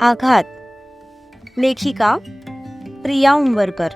आघात. लेखिका प्रिया उंबरकर.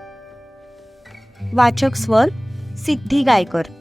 वाचक स्वर सिद्धी गायकर. पाटील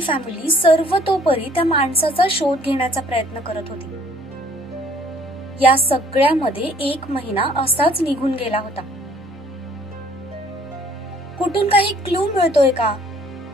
फॅमिली सर्वतोपरी त्या माणसाचा शोध घेण्याचा प्रयत्न करत होती. या सगळ्यामध्ये एक महिना असाच निघून गेला होता. कुठून काही क्लू मिळतोय का?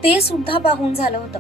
ते सुद्धा पाहून झालं होतं.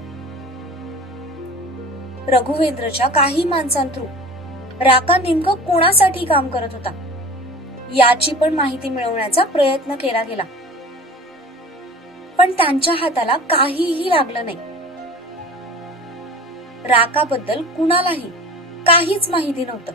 रघुवेंद्रच्या काही माणसांथ्रू राका नेमकं कोणासाठी काम करत होता? याची पण माहिती मिळवण्याचा प्रयत्न केला गेला. पण त्यांच्या हाताला काहीही लागलं नाही. राकाबद्दल कुणालाही काहीच माहिती नव्हतं.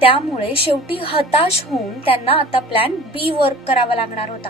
त्यामुळे शेवटी हताश होऊन त्यांना आता प्लॅन बी वर्क करावा लागणार होता.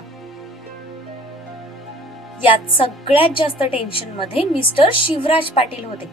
यात सगळ्यात जास्त टेन्शनमध्ये मिस्टर शिवराज पाटील होते.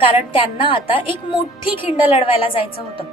कारण त्यांना आता एक मोठी खिंड लढवायला जायचं होतं.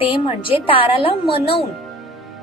ते म्हणजे ताराला मनवून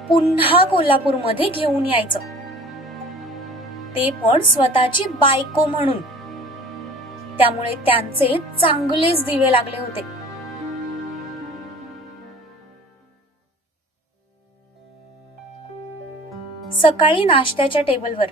पुन्हा कोल्हापूरमध्ये घेऊन यायचं. ते पण स्वतःची बायको म्हणून. त्यामुळे त्यांचे चांगलेच दिवे लागले होते. सकाळी नाश्त्याच्या टेबलवर.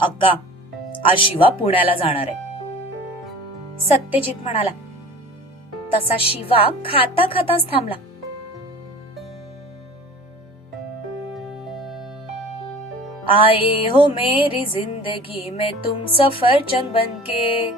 अक्का आज शिवा पुण्याला जाणार आहे. सत्यजित म्हणाला तसा शिवा खाता खाताच थांबला. आए हो मेरी जिंदगी में तुम सफरचंद बनके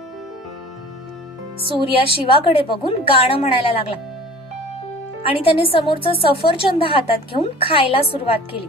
सूर्या शिवाकडे बघून गाणं म्हणायला लागला. आणि त्याने समोरचं सफरचंद हातात घेऊन खायला सुरुवात केली.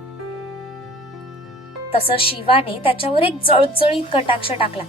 तसं शिवाने त्याच्यावर एक जळजळीत कटाक्ष टाकला.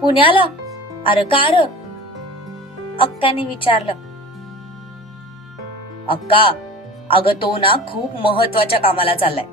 पुण्याला? अरे का अक्काने विचारलं. अक्का अगं तो ना खूप महत्त्वाच्या कामाला चाललाय.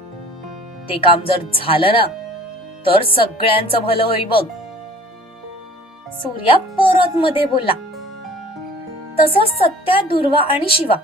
ते काम जर झालं ना तर सगळ्यांचं भलं होईल बघ. सूर्या परत मध्ये बोलला. तसंच सत्या दुर्वा आणि शिवा.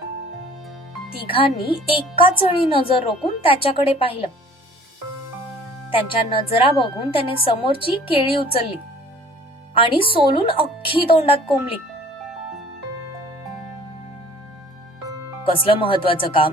तिघांनी एकाच वेळी नजर रोखून त्याच्याकडे पाहिलं. त्यांच्या नजरा बघून त्याने समोरची केळी उचलली आणि सोलून अख्खी तोंडात कोंबली. कसलं महत्वाचं काम.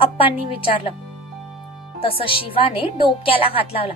अप्पांनी विचारलं. तसं शिवाने डोक्याला हात लावला.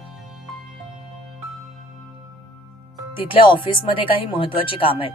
तिथल्या ऑफिसमध्ये काही महत्वाची काम आहेत.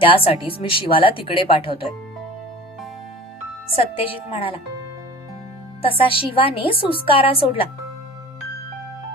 त्यासाठीच मी शिवाला तिकडे पाठवतोय. सत्यजित म्हणाला. तसा शिवाने सुस्कारा सोडला.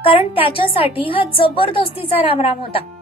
कारण त्याच्यासाठी हा जबरदस्तीचा रामराम होता.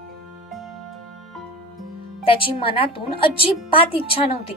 त्याची मनातून अजिबात इच्छा नव्हती.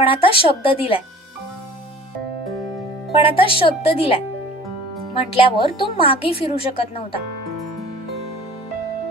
पण आता शब्द दिलाय. पण आता शब्द दिलाय. म्हटल्यावर तो मागे फिरू शकत नव्हता.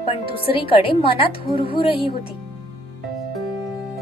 पण दुसरीकडे मनात हुरहुरही होती.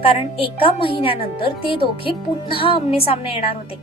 कारण एका महिन्यानंतर ते दोघे पुन्हा आमने सामने येणार होते.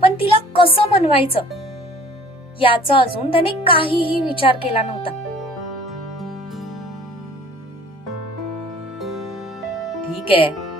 पण तिला कसं मनवायचं? याचा अजून त्याने काहीही विचार केला नव्हता. ठीक आहे.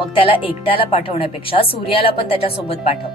मग त्याला एकट्याला पाठवण्यापेक्षा सूर्याला पण त्याच्यासोबत पाठव.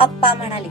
अप्पा म्हणाले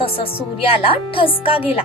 तस सूर्याला ठसका गेला.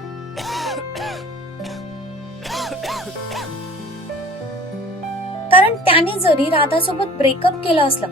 कारण त्याने जरी राधासोबत ब्रेकअप केलं असलं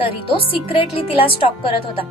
तरी तो सिक्रेटली तिला स्टॉक करत होता.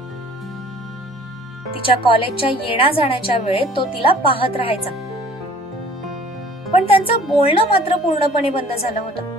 तिच्या कॉलेजच्या येण्या जाण्याच्या वेळेत तो तिला पाहत राहायचा. पण त्यांचं बोलणं मात्र पूर्णपणे बंद झालं होतं.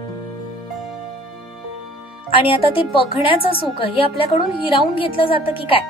आणि आता ते बघण्याचं सुखही आपल्याकडून हिरावून घेतलं जातं की काय?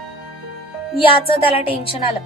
याचं त्याला टेन्शन आलं.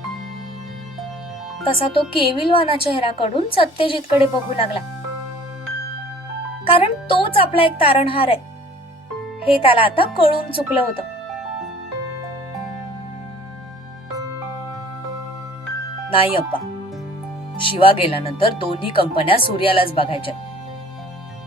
तसा तो केविलवाना चेहराकडून सत्यजितकडे बघू लागला. कारण तोच आपला एक तारणहार आहे. हे त्याला आता कळून चुकलं होतं. नाही अप्पा. शिवा गेल्यानंतर दोन्ही कंपन्या सूर्यालाच बघायच्या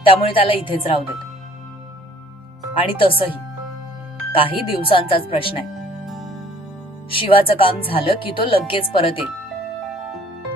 त्यामुळे त्याला इथेच राहू देत. आणि तसही. काही दिवसांचाच प्रश्न आहे. शिवाचं काम झालं की तो लगेच परत येईल.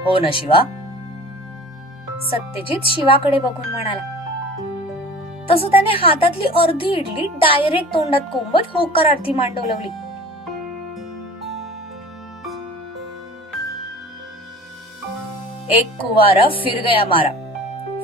हो ना शिवा? सत्यजित शिवाकडे बघून म्हणाला. तसं त्याने हातातली अर्धी इडली डायरेक्ट तोंडात कोंबत होकारार्थी मांडवलवली. एक कुवारा फिर गया मारा.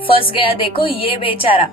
फस गया देखो ये बेचारा.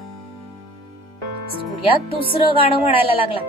सूर्या दुसरं गाणं म्हणायला लागला.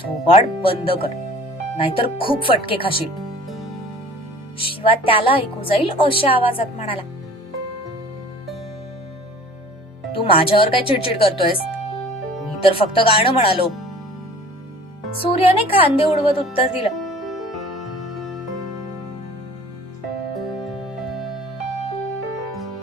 थोबाड बंद कर नाहीतर खूप फटके खाशील. शिवा त्याला ऐकू जाईल अशा आवाजात म्हणाला. तू माझ्यावर काय चिडचिड करतोयस? मी तर फक्त गाणं म्हणालो. सूर्याने खांदे उडवत उत्तर दिलं.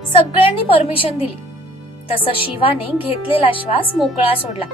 सगळ्यांनी परमिशन दिली. तसा शिवाने घेतलेला श्वास मोकळा सोडला.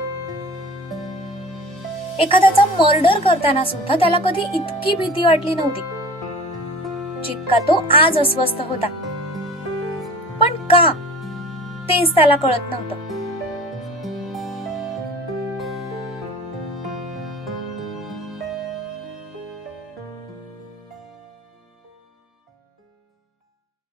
एखाद्याचा मर्डर करताना सुद्धा त्याला कधी इतकी भीती वाटली नव्हती. जितका तो आज अस्वस्थ होता. पण का? तेच त्याला कळत नव्हतं.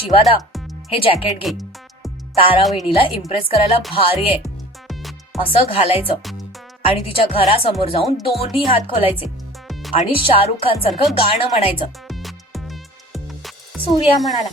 शिवादा. हे जॅकेट घे. तारावेणीला इम्प्रेस करायला भारी आहे. असं घालायचं. आणि तिच्या घरासमोर जाऊन दोन्ही हात खोलायचे. आणि शाहरुख खान सारखं गाणं म्हणायचं. सूर्या म्हणाला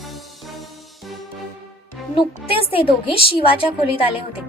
नुकतेच ते दोघे शिवाच्या खोलीत आले होते.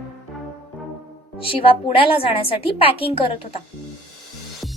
शिवा पुण्याला जाण्यासाठी पॅकिंग करत होता.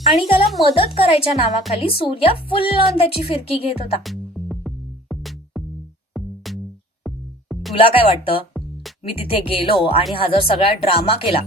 आणि त्याला मदत करायच्या नावाखाली सूर्या फुल ऑन त्याची फिरकी घेत होता. तुला काय वाटतं? मी तिथे गेलो आणि हा जर सगळा ड्रामा केला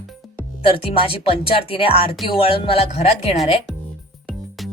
तर ती माझी पंचारतीने आरती ओवाळून मला घरात घेणार आहे?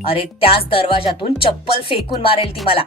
अरे त्याच दरवाजातून चप्पल फेकून मारेल ती मला.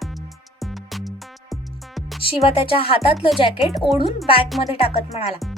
शिवा त्याच्या हातातलं जॅकेट ओढून बॅगमध्ये टाकत म्हणाला.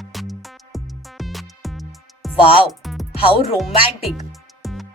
Wow how romantic.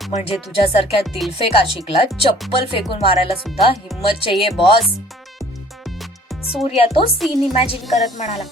म्हणजे तुझ्यासारख्या दिलफेक आशिकला चप्पल फेकून मारायला सुद्धा हिम्मत चाहिए बॉस. सूर्या तो सीन इमॅजिन करत म्हणाला.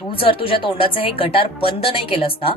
तू जर तुझ्या तोंडाचं हे गटार बंद नाही केलंस ना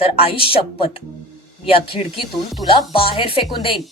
तर आई शपथ. या खिडकीतून तुला बाहेर फेकून देईन.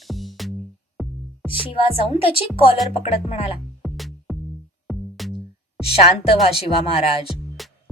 शिवा जाऊन त्याची कॉलर पकडत म्हणाला. शांत व्हा शिवा महाराज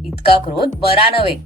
इतका क्रोध बरा नव्हे.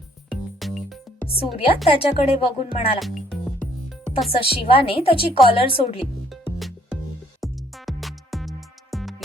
सूर्या त्याच्याकडे बघून म्हणाला. तसं शिवाने त्याची कॉलर सोडली.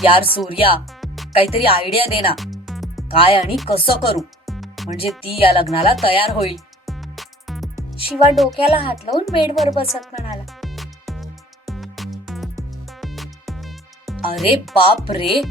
यार सूर्या काहीतरी आयडिया दे ना. काय आणि कसं करू? म्हणजे ती या लग्नाला तयार होईल. शिवा डोक्याला हात लावून बेडवर बसत म्हणाला. अरे बाप रे!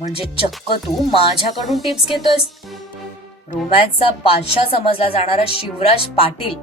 म्हणजे चक्क तू माझ्याकडून टिप्स घेतोयस. रोमॅन्सचा बादशाह समजला जाणारा शिवराज पाटील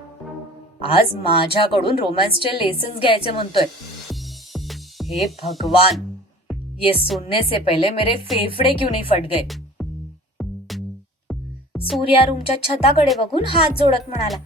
आज माझ्याकडून रोमॅन्सचे लेसन्स घ्यायचे म्हणतोय. हे भगवान! ये सुनने से पहले मेरे फेफड़े क्यों नहीं फट गए? सूर्या रूमच्या छताकडे बघून हात जोडत म्हणाला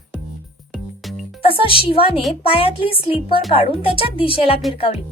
तसं शिवाने पायातली स्लीपर काढून त्याच्या दिशेला फिरकावली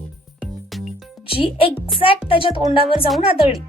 जी एक्झॅक्ट त्याच्या तोंडावर जाऊन आदळली.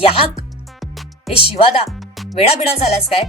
याक! हे शिवादा वेडा बिडा झालास काय?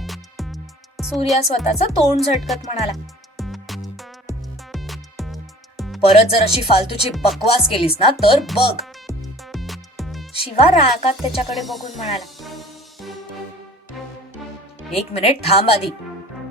सूर्या स्वतःच तोंड झटकत म्हणाला परत जर अशी फालतूची बकवास केलीस ना तर बघ. शिवा रागात त्याच्याकडे बघून म्हणाला एक मिनिट थांब आधी.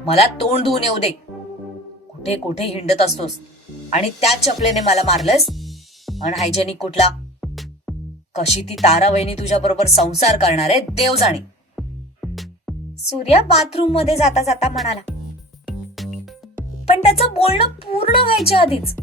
मला तोंड धुवून येऊ दे. कुठे कुठे हिंडत असतोस आणि त्या चपलेने मला मारलंस? अनहायजेनिक कुठला? कशी ती तारा वहिनी तुझ्या बरोबर संसार करणार आहे देव जाणे सूर्या बाथरूममध्ये जाता जाता म्हणाला पण त्याचं बोलणं पूर्ण व्हायच्या आधीच.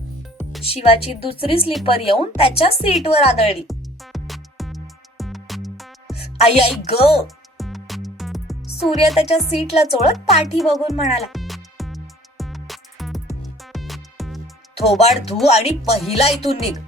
शिवाची दुसरी स्लीपर येऊन त्याच्या सीटवर आदळली. आई आई ग! सूर्य त्याच्या सीटला चोळत पाठी बघून म्हणाला थोबाड धू आणि पहिला इथून निघ.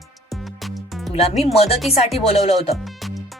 तुला मी मदतीसाठी बोलवलं होतं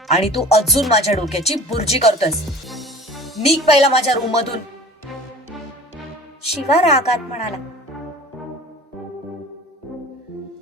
आणि तू अजून माझ्या डोक्याची बुर्जी करतोयस. निघ पहिला माझ्या रूम मधून. शिवा रागात म्हणाला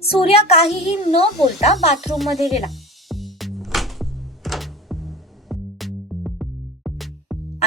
सूर्या काहीही न बोलता बाथरूममध्ये गेला.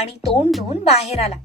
आणि तोंड धुवून बाहेर आला.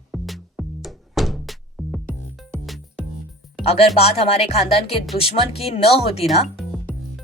अगर बात हमारे खानदान के दुश्मन की न होती ना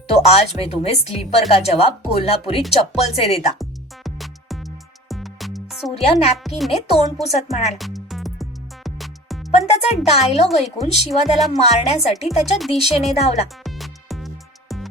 तो आज मैं तुम्हें स्लीपर का जवाब कोल्हापुरी चप्पल से देता. सूर्या नॅपकिनने तोंड पुसत म्हणाला. पण त्याचा डायलॉग ऐकून शिवा त्याला मारण्यासाठी त्याच्या दिशेने धावला.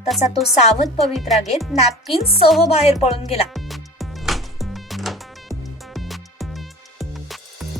तसा तो सावध पवित्रा घेत नॅपकिन सह बाहेर पळून गेला.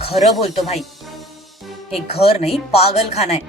खरं बोलतो भाई हे घर नाही पागलखाना आहे.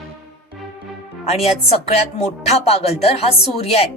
आणि यात सगळ्यात मोठा पागल तर हा सूर्य आहे.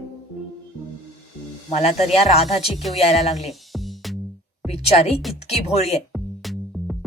मला तर या राधाची किव यायला लागली. बिचारी इतकी भोळी आहे.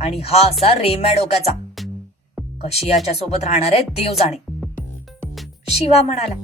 आणि हा असा रेम्या डोक्याचा. कशी याच्या सोबत राहणार आहे देव जाणे. शिवा म्हणाला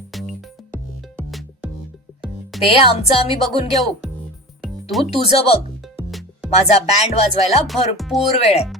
ते आमचं आम्ही बघून घेऊ. तू तुझं बघ. माझा बँड वाजवायला भरपूर वेळ आहे.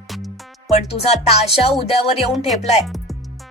पण तुझा ताशा उद्यावर येऊन ठेपलाय.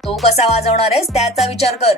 तो कसा वाजवणार आहेस त्याचा विचार कर.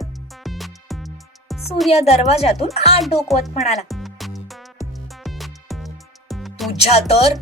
सूर्य दरवाजातून आत डोकवत म्हणाला तुझ्या तर.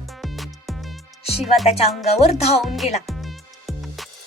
शिवा त्याच्या अंगावर धावून गेला.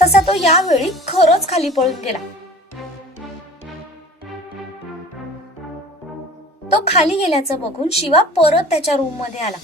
तसा तो यावेळी खरंच खाली पळून गेला. तो खाली गेल्याचं बघून शिवा परत त्याच्या रूममध्ये आला.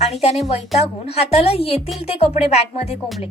आणि त्याने वैतागून हाताला येतील ते कपडे बॅगमध्ये कोंबले.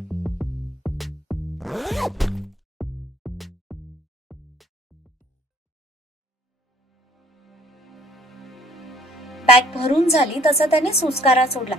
बॅग भरून झाली तसा त्याने सुस्कारा सोडला.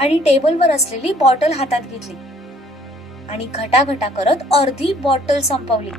आणि टेबलवर असलेली बॉटल हातात घेतली. आणि घटाघटा करत अर्धी बॉटल संपवली.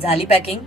झाली पॅकिंग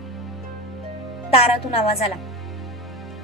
दारातून आवाज आला.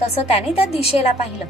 तसं त्याने त्या दिशेला पाहिलं.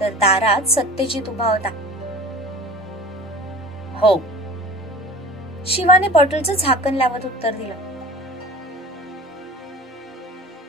तर दारात सत्यजित उभा होता. हो. शिवाने बॉटलचं झाकण लावत उत्तर दिलं.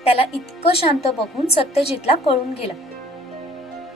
त्याला इतकं शांत बघून सत्यजितला कळून गेलं.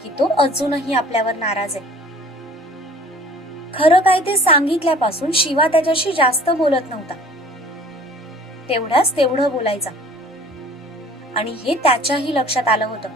की तो अजूनही आपल्यावर नाराज आहे. खरं काय ते सांगितल्यापासून शिवा त्याच्याशी जास्त बोलत नव्हता. तेवढ्याच तेवढं बोलायचा. आणि हे त्याच्याही लक्षात आलं होतं.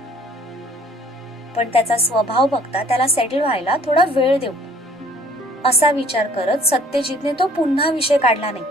पण त्याचा स्वभाव बघता त्याला सेटल व्हायला थोडा वेळ देऊ. असा विचार करत सत्यजितने तो पुन्हा विषय काढला नाही.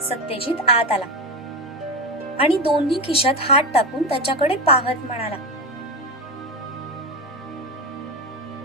सत्यजित आत आला. आणि दोन्ही खिशात हात टाकून त्याच्याकडे पाहत म्हणाला.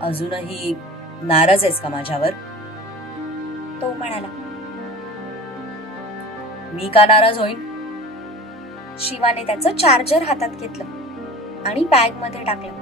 अजूनही नाराज आहेस का माझ्यावर? तो म्हणाला. मी का नाराज होईन? शिवाने त्याचं चार्जर हातात घेतलं आणि बॅगमध्ये टाकलं.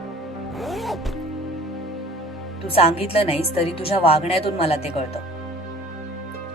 तू सांगितलं नाहीस तरी तुझ्या वागण्यातून मला ते कळतं.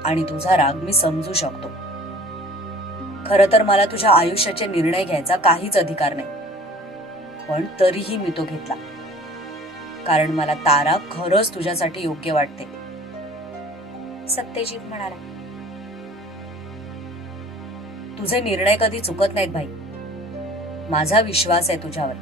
आणि तुझा राग मी समजू शकतो. खर तर मला तुझ्या आयुष्याचे निर्णय घ्यायचा काहीच अधिकार नाही. पण तरीही मी तो घेतला. कारण मला तारा खरंच तुझ्यासाठी योग्य वाटते. सत्यजित म्हणाला. तुझे निर्णय कधी चुकत नाहीत भाई. माझा विश्वास आहे तुझ्यावर.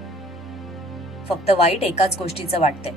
फक्त वाईट एकाच गोष्टीचं वाटतंय.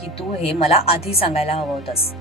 की तू हे मला आधी सांगायला हवं होतंस.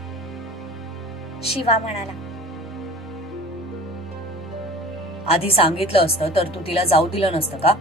शिवा म्हणाला. आधी सांगितलं असतं तर तू तिला जाऊ दिलं नसतं का?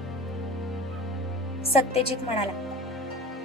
सत्यजित म्हणाला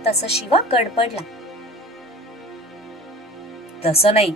तसं शिवा गडबडला तसं नाही.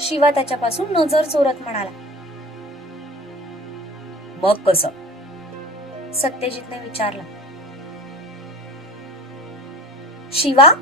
शिवा त्याच्यापासून नजर चोरत म्हणाला. मग कसं? सत्यजितने विचारलं. शिवा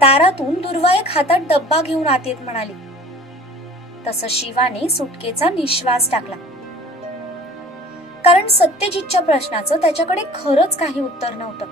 दारातून दुर्वा एक हातात डब्बा घेऊन आत येत म्हणाली. तसं शिवाने सुटकेचा निश्वास टाकला. कारण सत्यजितच्या प्रश्नाचं त्याच्याकडे खरंच काही उत्तर नव्हतं.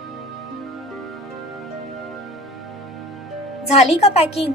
झाली का पॅकिंग?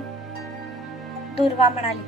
दुर्वा म्हणाली.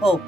हो.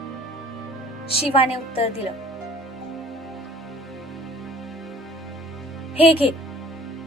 शिवाने उत्तर दिलं. हे घे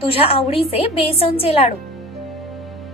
तुझ्या आवडीचे बेसनचे लाडू.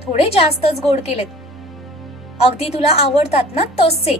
थोडे जास्तच गोड केलेत. अगदी तुला आवडतात ना तसे.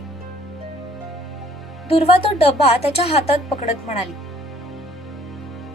दुर्वा तो डब्बा त्याच्या हातात पकडत म्हणाली.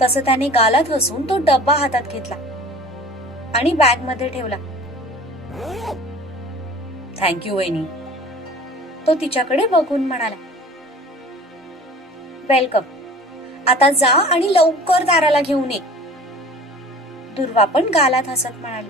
तसं त्याने गालात हसून तो डब्बा हातात घेतला आणि बॅगमध्ये ठेवला. थँक्यू वहिनी. तो तिच्याकडे बघून म्हणाला. वेलकम आता जा आणि लवकर दाराला घेऊन ये. दुर्वा पण गालात हसत म्हणाली.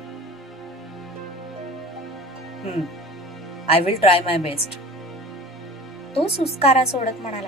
I will try my best तो सुस्कारा सोडत म्हणाला.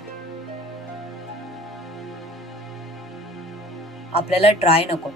आपल्याला ट्राय नको.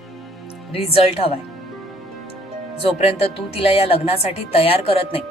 रिझल्ट हवाय. जोपर्यंत तू तिला या लग्नासाठी तयार करत नाही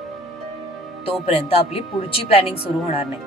तोपर्यंत आपली पुढची प्लॅनिंग सुरू होणार नाही.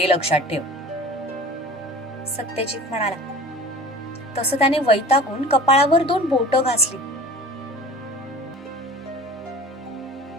हे लक्षात ठेव. सत्यजित म्हणाला. तसं त्याने वैतागून कपाळावर दोन बोट घासली.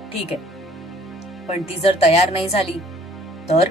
ठीक आहे. पण ती जर तयार नाही झाली तर?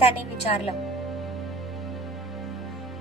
त्याने विचारलं.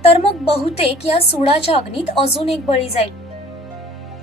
तर मग बहुतेक या सुडाच्या अग्नीत अजून एक बळी जाईल.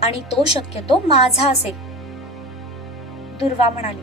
आणि तो शक्यतो माझा असेल. दुर्वा म्हणाली.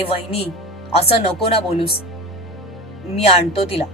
ए वहिनी असं नको ना बोलूस. मी आणतो तिला.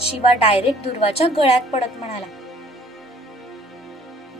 शिवा डायरेक्ट दुर्वाच्या गळ्यात पडत म्हणाला.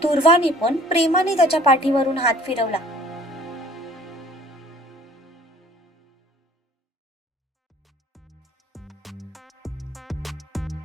दुर्वाने पण प्रेमाने त्याच्या पाठीवरून हात फिरवला.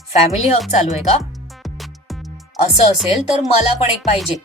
फॅमिली हक चालू आहे का? असं असेल तर मला पण एक पाहिजे.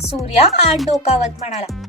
सूर्या आत डोकावत म्हणाला.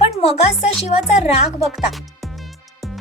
पण मगासचा शिवाचा राग बघता.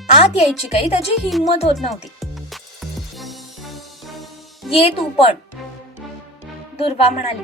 आत यायची काही त्याची हिंमत होत नव्हती. ये तू पण. दुर्वा म्हणाली.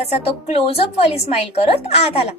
तसा तो क्लोजअप वाली स्माइल करत आत आला.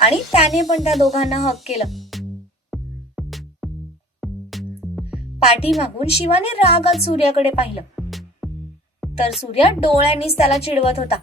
आणि त्याने पण त्या दोघांना हक केलं. पाठीमागून शिवाने रागात सूर्याकडे पाहिलं. तर सूर्या डोळ्यांनीच त्याला चिडवत होता.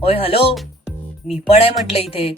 होय हॅलो मी पण आहे म्हटलं इथे.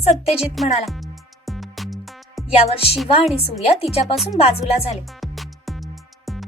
सत्यजित म्हणाला. यावर शिवा आणि सूर्या तिच्यापासून बाजूला झाले.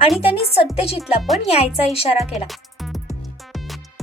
आणि त्यांनी सत्यजितला पण यायचा इशारा केला.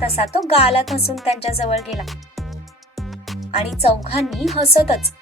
तसा तो गालात हसून त्यांच्या जवळ गेला. आणि चौघांनी हसतच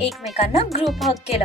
एकमेकांना ग्रुप हक केलं.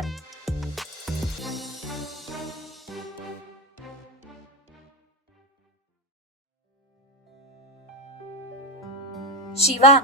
शिवा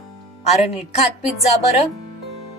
अरे नीट खात पीत जा बरं.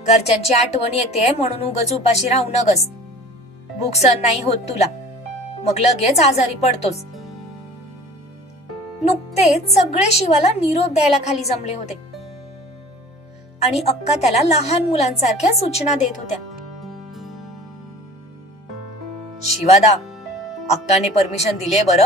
घरच्यांची आठवण येते म्हणून उगच उपाशी राहू नगस. भूक सहन नाही होत तुला. मग लगेच आजारी पडतोच नुकतेच सगळे शिवाला निरोप द्यायला खाली जमले होते. आणि अक्का त्याला लहान मुलांसारख्या सूचना देत होत्या. शिवादा अक्काने परमिशन दिले बर.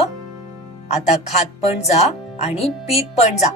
आता खात पण जा आणि पीत पण जा.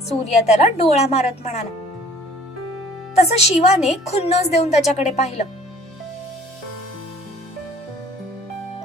सूर्या त्याला डोळा मारत म्हणाला. तसं शिवाने खुन्नस देऊन त्याच्याकडे पाहिलं.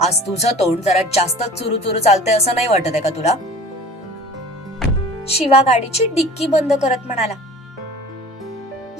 आज तुझं तोंड जरा जास्तच चुरू चुरू चालतंय असं नाही वाटत आहे का तुला? शिवा गाडीची डिक्की बंद करत म्हणाला.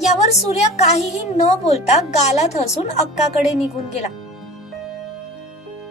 यावर सूर्या काहीही न बोलता गालात हसून अक्काकडे निघून गेला.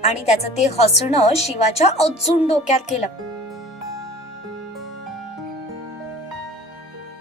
आणि त्याचं ते हसणं शिवाच्या अजून डोक्यात केलं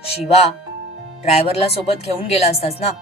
शिवा ड्रायव्हरला सोबत घेऊन गेला असतास ना?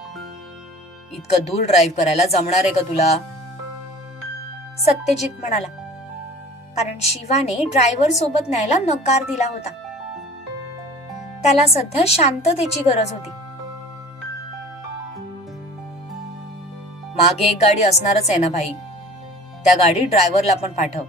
इतकं दूर ड्राईव्ह करायला जमणार आहे का तुला? सत्यजित म्हणाला. कारण शिवाने ड्रायव्हर सोबत न्यायला नकार दिला होता. त्याला सध्या शांततेची गरज होती. मागे एक गाडी असणारच आहे ना भाई? त्या गाडी ड्रायव्हरला पण पाठव.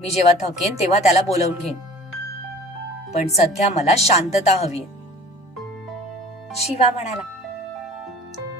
मी जेव्हा थकेन तेव्हा त्याला बोलवून घेईन. पण सध्या मला शांतता हवी शिवा म्हणाला.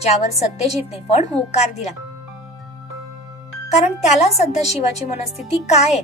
ज्यावर सत्यजितने पण होकार दिला. कारण त्याला सध्या शिवाची मनस्थिती काय आहे?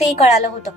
ते कळालं होतं.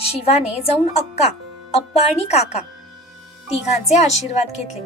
शिवाने जाऊन अक्का अप्पा आणि काका तिघांचे आशीर्वाद घेतले.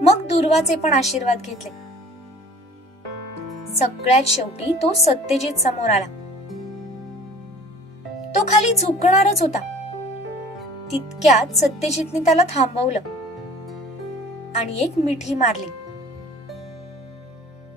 मग दुर्वाचे पण आशीर्वाद घेतले. सगळ्यात शेवटी तो सत्यजित समोर आला. तो खाली झुकणारच होता. तितक्यात सत्यजितने त्याला थांबवलं. आणि एक मिठी मारली.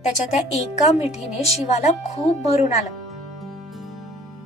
त्याच्या त्या एका मिठीने शिवाला खूप भरून आलं.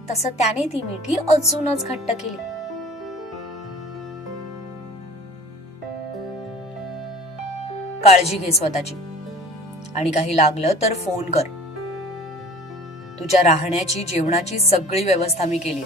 तसं त्याने ती मिठी अजूनच घट्ट केली. काळजी घे स्वतःची. आणि काही लागलं तर फोन कर. तुझ्या राहण्याची जेवणाची सगळी व्यवस्था मी केली.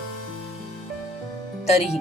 तरीही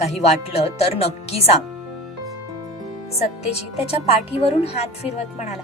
काही वाटलं तर नक्की सांग. सत्यजी त्याच्या पाठीवरून हात फिरवत म्हणाला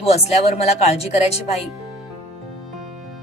तू असल्यावर मला काळजी करायची भाई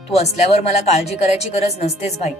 तू असल्यावर मला काळजी करायची गरज नसतेच भाई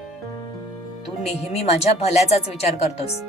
तू नेहमी माझ्या भल्याचाच विचार करतोस.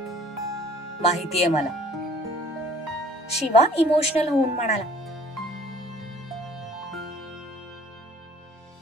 माहितीये मला. शिवा इमोशनल होऊन म्हणाला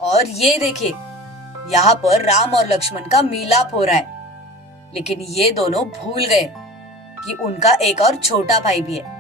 और ये देखिए यहाँ पर राम और लक्ष्मण का मिलाप हो रहा है. लेकिन ये दोनों भूल गए कि उनका एक और छोटा भाई भी है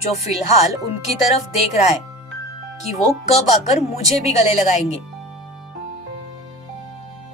जो फिलहाल उनकी तरफ देख रहा है कि वो कब आकर मुझे भी गले लगाएंगे।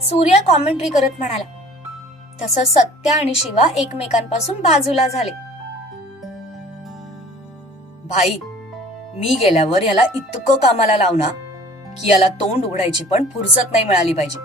सूर्या कॉमेंट्री करत म्हणाला तसं सत्य आणि शिवा एकमेकांपासून बाजूला झाले. भाई मी गेल्यावर याला इतकं कामाला लावना की याला तोंड उघडायची पण फुरसत नाही मिळाली पाहिजे.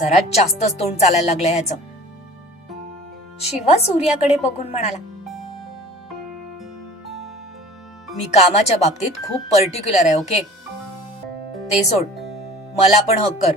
जरा जास्तच तोंड चालायला लागलं ह्याचं. शिवा सूर्याकडे बघून म्हणाला मी कामाच्या बाबतीत खूप पर्टिक्युलर आहे ओके ते सोड. मला पण हक कर.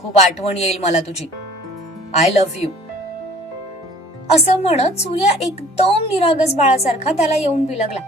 खूप आठवण येईल मला तुझी. आय लव्ह यू असं म्हणत सूर्या एकदम निरागस बाळासारखा त्याला येऊन बिलगला.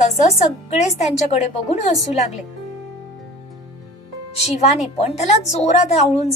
तस सगळेच त्यांच्याकडे बघून हसू लागले. शिवाने पण त्याला जोरात आवळून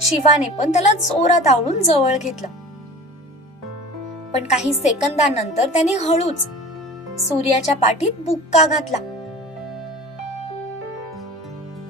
शिवाने पण त्याला जोरात आवळून जवळ घेतलं. पण काही सेकंदानंतर त्याने हळूच सूर्याच्या पाठीत बुक्का घातला.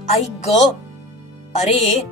आई ग अरे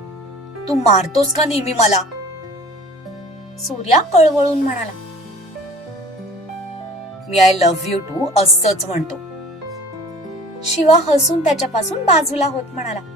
तू मारतोस का नेहमी मला? सूर्या कळवळून म्हणाला. मी आय लव्ह यू टू असच म्हणतो. शिवा हसून त्याच्यापासून बाजूला होत म्हणाला.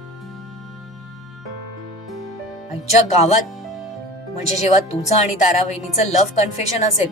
आईच्या गावात म्हणजे जेव्हा तुझं आणि तारा वहिनीचं लव्ह कन्फेशन असेल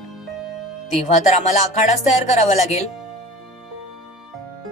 तेव्हा तर आम्हाला आखाडाच तयार करावा लागेल.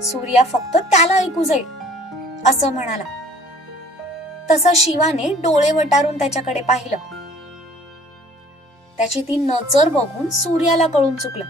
सूर्या फक्त त्याला ऐकू जाईल असं म्हणाला. तसा शिवाने डोळे वटारून त्याच्याकडे पाहिलं. त्याची ती नजर बघून सूर्याला कळून चुकलं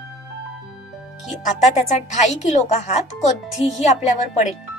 की आता त्याचा ढाई किलो का हात कधीही आपल्यावर पडेल.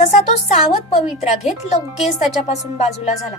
तसा तो सावध पवित्रा घेत लगेच त्याच्यापासून बाजूला झाला.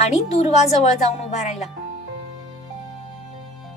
आणि दुर्वाजवळ जाऊन उभा राहिला.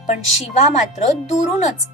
पण शिवा मात्र दुरूनच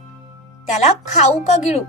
त्याला खाऊ का गिळू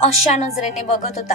अशा नजरेने बघत होता.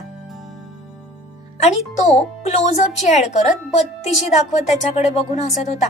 आणि तो क्लोजअपची ऍड करत बत्तीशी दाखवत त्याच्याकडे बघून हसत होता.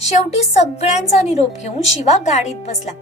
शेवटी सगळ्यांचा निरोप घेऊन शिवा गाडीत बसला.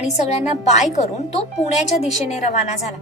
आणि सगळ्यांना बाय करून तो पुण्याच्या दिशेने रवाना झाला.